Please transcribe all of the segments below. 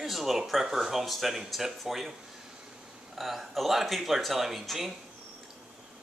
Here's a little prepper homesteading tip for you. Uh, a lot of people are telling me, Gene,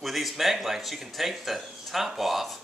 with these mag lights you can take the top off,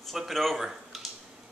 flip it over,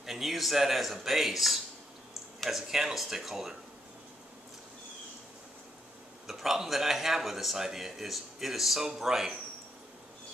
and use that as a base, as a candlestick holder. The problem that I have with this idea is it is so bright,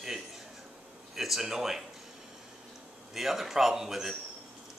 it, it's annoying. The other problem with it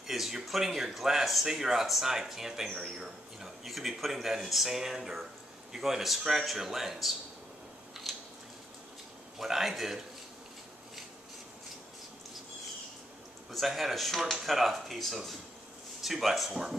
is you're putting your glass, say you're outside camping or you're, you know, you could be putting that in sand or you're going to scratch your lens. What I did was I had a short cutoff piece of 2x4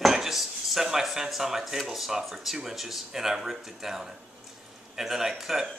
and I just set my fence on my table saw for 2 inches and I ripped it down. And then I cut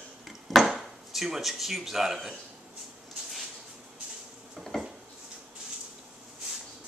2 inch cubes out of it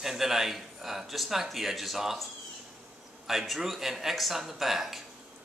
and then I uh, just knocked the edges off. I drew an X on the back,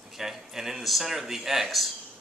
okay, and in the center of the X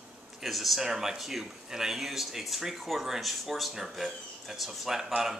is the center of my cube, and I used a 3 quarter inch Forstner bit, that's a flat bottom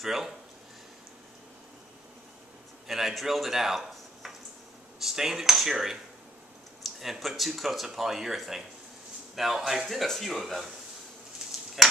drill, and I drilled it out, stained it cherry, and put two coats of polyurethane. Now, I did a few of them, okay,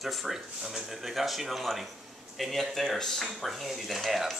they're free, I mean, they cost you no money and yet they are super handy to have.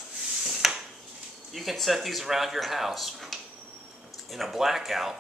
You can set these around your house in a blackout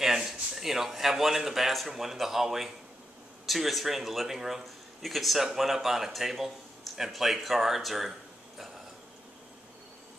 and you know have one in the bathroom, one in the hallway, two or three in the living room. You could set one up on a table and play cards or uh,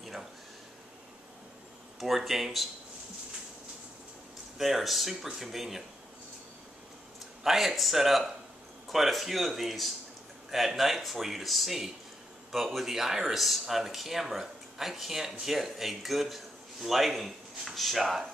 you know board games. They are super convenient. I had set up quite a few of these at night for you to see. But with the iris on the camera, I can't get a good lighting shot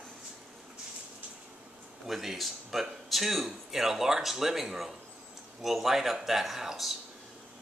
with these. But two in a large living room will light up that house.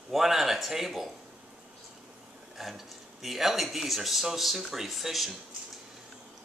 One on a table. And the LEDs are so super efficient.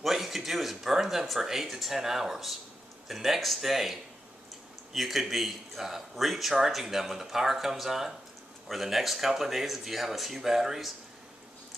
What you could do is burn them for 8 to 10 hours. The next day, you could be uh, recharging them when the power comes on or the next couple of days if you have a few batteries.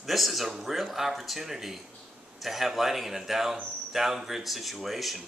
This is a real opportunity to have lighting in a down, down grid situation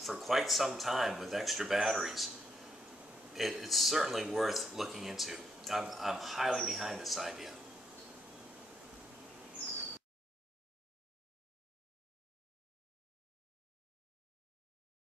for quite some time with extra batteries. It, it's certainly worth looking into. I'm, I'm highly behind this idea.